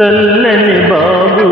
చల్లని బాబు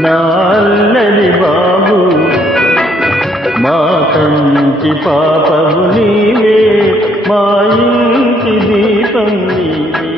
నాల్లని బాబు. మా కంటి పాపవు నీవే మా ఇంటి దీపం నీవే.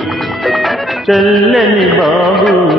చల్లని బాబు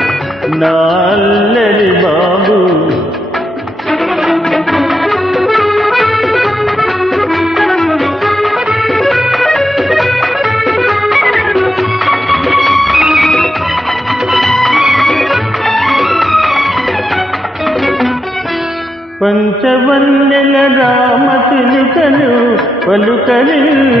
పంచవన్నెల రామ తిలుకను పలుకరించబోయేవు.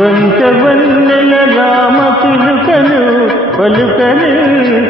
పంచవన్నెల రామ తిలుకను పలుకరించబోయేవు.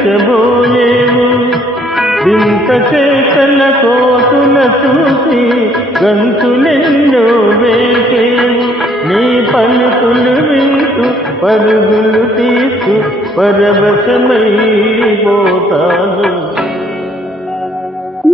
ఇంత చేతల కోతుల చూసి గంతులెన్నో వేసేవు. నీ పలుకులు వింటూ పరుగులు తీసు పరవశమైపోతాను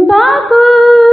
బాబు చల్లని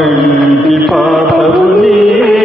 కంటి పాపము నీవే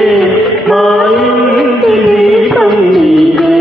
మా ఇంటి దీపం నీవే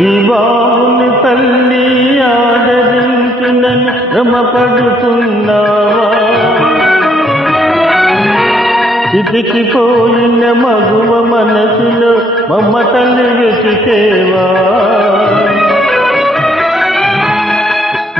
ఈ తల్లి ఆదరించునని రమపడుతున్నావా చితికిపోయిన మగువ మనసులో మమ్మ తల్లి వెతికేవా?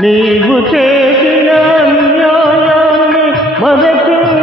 నీవు చేసిన అన్యాయాన్ని మరచుందనుకున్నావా